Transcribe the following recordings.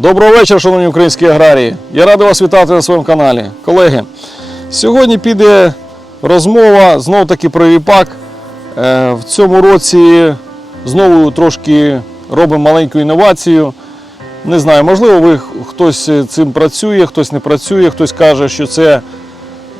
Доброго вечора, шановні українські аграрії. Я радий вас вітати на своєму каналі. Колеги, сьогодні піде розмова знов таки про ріпак. Е, В цьому році знову трошки робимо маленьку інновацію. Не знаю, можливо, ви хтось цим працює, хтось не працює, хтось каже, що це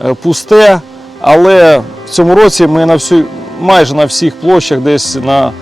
е, пусте. Але в цьому році ми на всю, майже на всіх площах, десь на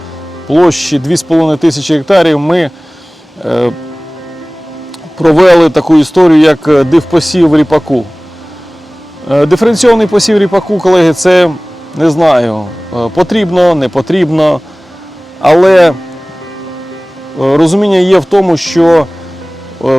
площі 2,5 тисячі гектарів, ми е, провели таку історію, як е, дивпосів ріпаку. Е, Диференційований посів ріпаку, колеги, це не знаю, е, потрібно, не потрібно. Але розуміння є в тому, що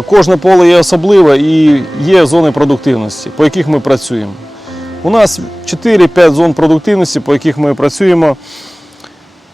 кожне поле є особливе і є зони продуктивності, по яких ми працюємо. У нас 4-5 зон продуктивності, по яких ми працюємо.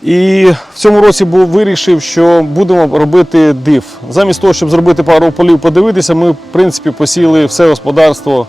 І в цьому році був вирішив, що будемо робити див. Замість того, щоб зробити пару полів, подивитися, ми в принципі посіяли все господарство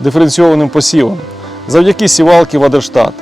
диференційованим посівом завдяки сівалки Вадерштат.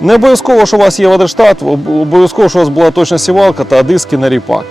Не обов'язково, що у вас є Вадерштат, обов'язково, що у вас була точна сівалка та диски на ріпак.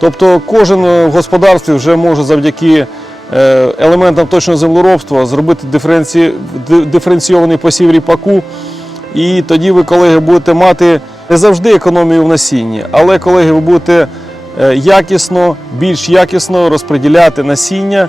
Тобто кожен е, в господарстві вже може завдяки е, елементам точного землеробства зробити диференці... ди- диференційований посів ріпаку. І тоді ви, колеги, будете мати не завжди економію в насінні, але, колеги, ви будете е, якісно, більш якісно розподіляти насіння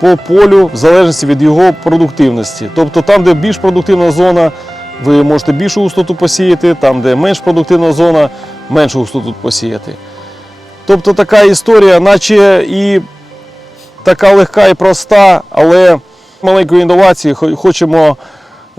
по полю в залежності від його продуктивності. Тобто там, де більш продуктивна зона, ви можете більшу густоту посіяти, там, де менш продуктивна зона, меншу густоту посіяти. Тобто така історія, наче і така легка і проста, але маленької інновації хочемо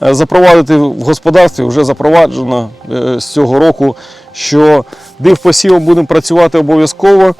запровадити в господарстві, вже запроваджено е, з цього року, що див посівом будемо працювати обов'язково,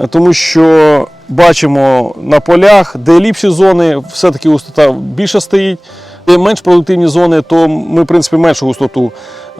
е, тому що бачимо на полях, де ліпші зони, все-таки густота більше стоїть. Де менш продуктивні зони, то ми, в принципі, меншу густоту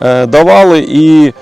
е, давали і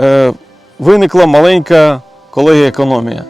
е, виникла маленька колеги економія.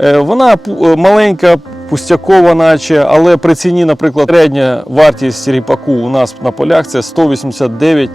Е, Вона е, маленька, пустякова, наче, але при ціні, наприклад, середня вартість ріпаку у нас на полях це 189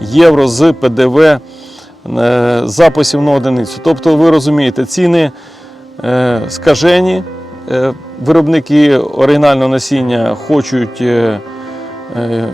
євро з ПДВ е, за посівну одиницю. Тобто, ви розумієте, ціни е, скажені. Е, Виробники оригінального насіння хочуть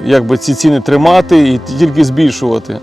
якби ці ціни тримати і тільки збільшувати.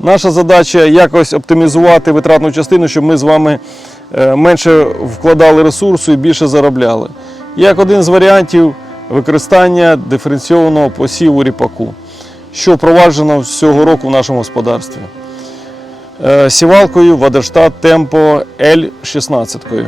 Наша задача якось оптимізувати витратну частину, щоб ми з вами менше вкладали ресурсу і більше заробляли. Як один з варіантів використання диференційованого посіву ріпаку, що впроваджено з цього року в нашому господарстві. Е, Сівалкою Вадерштат Темпо L16.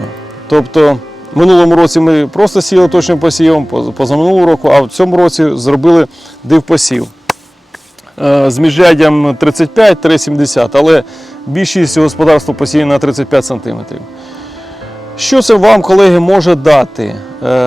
Тобто в минулому році ми просто сіяли точним посівом, поз- позаминулого року, а в цьому році зробили дивпосів е, з міжряддям 35-70, але більшість господарства посіяна на 35 см. Що це вам, колеги, може дати? Е,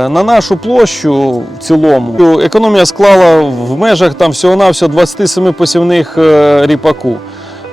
На нашу площу в цілому економія склала в межах там всього-навсього 27 посівних е, ріпаку.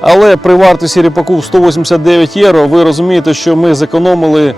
Але при вартості ріпаку в 189 євро ви розумієте, що ми зекономили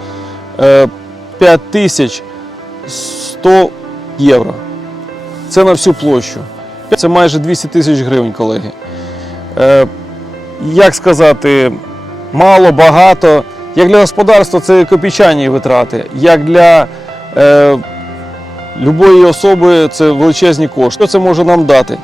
е, 5100 євро. Це на всю площу. Це майже 200 тисяч гривень, колеги. Як сказати, мало, багато. Як для господарства це копійчані витрати, як для е, любої особи це величезні кошти. Що це може нам дати?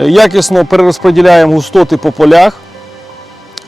Е, Якісно перерозподіляємо густоти по полях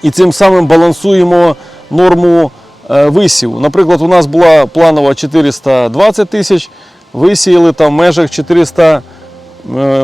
і цим самим балансуємо норму е, висіву. Наприклад, у нас була планова 420 тисяч, висіяли там в межах 400 е,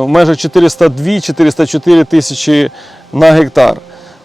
межах 402-404 тисячі на гектар.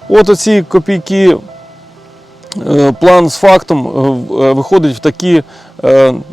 От оці копійки, е, план з фактом е, е, виходить в такі,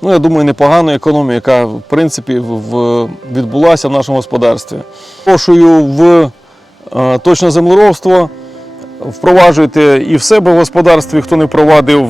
ну я думаю, непогану економію, яка в принципі відбулася в нашому господарстві. Прошую в точне землеробство. Впроваджуйте і в себе в господарстві, хто не впровадив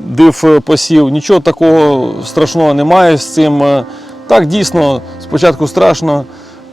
див посів, нічого такого страшного немає з цим. Так, дійсно, спочатку страшно,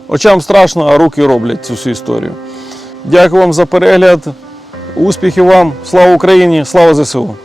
очам страшно, а руки роблять цю всю історію. Дякую вам за перегляд. Успіхів вам, слава Україні, слава ЗСУ!